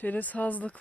Şöyle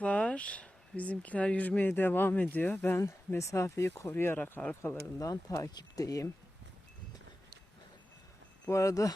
var. Bizimkiler yürümeye devam ediyor. Ben mesafeyi koruyarak arkalarından takipteyim. Bu arada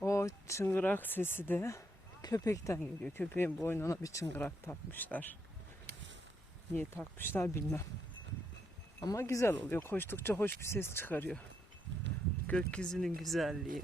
o çıngırak sesi de köpekten geliyor. Köpeğin boynuna bir çıngırak takmışlar. Niye takmışlar bilmem. Ama güzel oluyor. Koştukça hoş bir ses çıkarıyor. Gökyüzünün güzelliği.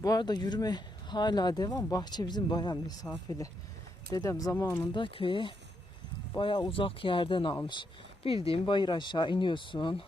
Bu arada yürüme hala devam. Bahçe bizim bayağı mesafeli. Dedem zamanında köye bayağı uzak yerden almış. Bildiğim bayır aşağı iniyorsun.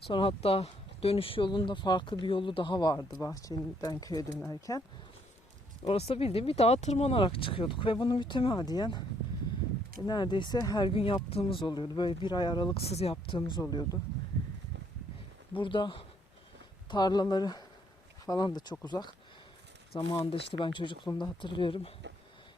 Sonra hatta dönüş yolunda farklı bir yolu daha vardı bahçeden köye dönerken. Orası bildiğim bir dağa tırmanarak çıkıyorduk ve bunu mütemadiyen neredeyse her gün yaptığımız oluyordu. Böyle bir ay aralıksız yaptığımız oluyordu. Burada tarlaları falan da çok uzak. Zamanında işte ben çocukluğumda hatırlıyorum.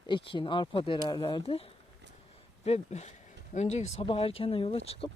Ekin, arpa dererlerdi. Ve önce sabah erkenden yola çıkıp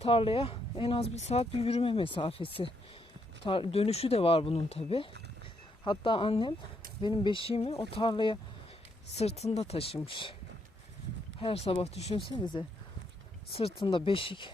tarlaya en az bir saat bir yürüme mesafesi. Tar- dönüşü de var bunun tabi. Hatta annem benim beşiğimi o tarlaya sırtında taşımış. Her sabah düşünsenize sırtında beşik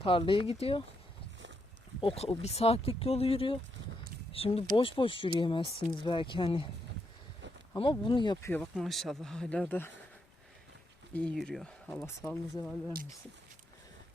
tarlaya gidiyor. O, o bir saatlik yolu yürüyor. Şimdi boş boş yürüyemezsiniz belki hani. Ama bunu yapıyor bak maşallah hala da iyi yürüyor. Allah sağlığına zeval vermesin.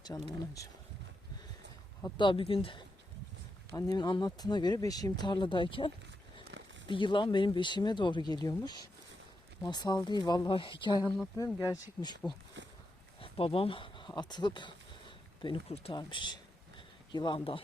Canım anacığım. Hatta bir gün annemin anlattığına göre beşiğim tarladayken bir yılan benim beşiğime doğru geliyormuş. Masal değil vallahi hikaye anlatmıyorum gerçekmiş bu. Babam atılıp beni kurtarmış yılandan.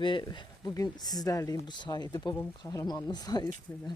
Ve bugün sizlerleyim bu sayede. Babamın kahramanlığı sayesinde.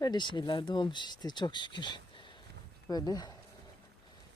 Öyle şeyler de olmuş işte çok şükür. Böyle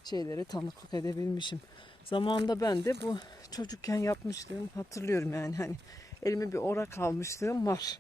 şeylere tanıklık edebilmişim. Zamanında ben de bu çocukken yapmışlığım hatırlıyorum yani hani elime bir orak almışlığım var.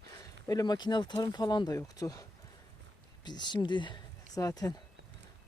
Öyle makinalı tarım falan da yoktu. Biz şimdi zaten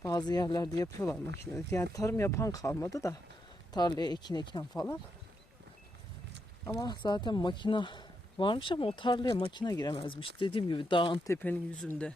bazı yerlerde yapıyorlar makinalı. Yani tarım yapan kalmadı da tarlaya ekin eken falan. Ama zaten makina varmış ama o tarlaya makina giremezmiş. Dediğim gibi dağın tepenin yüzünde.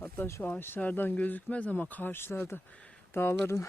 Hatta şu ağaçlardan gözükmez ama karşılarda dağların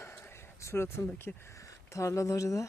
suratındaki tarlaları da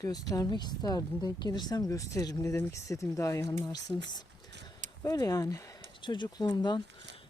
göstermek isterdim. Denk gelirsem gösteririm. Ne demek istediğimi daha iyi anlarsınız. Öyle yani. Çocukluğumdan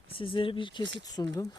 sizlere bir kesit sundum.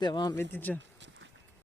Devam edeceğim.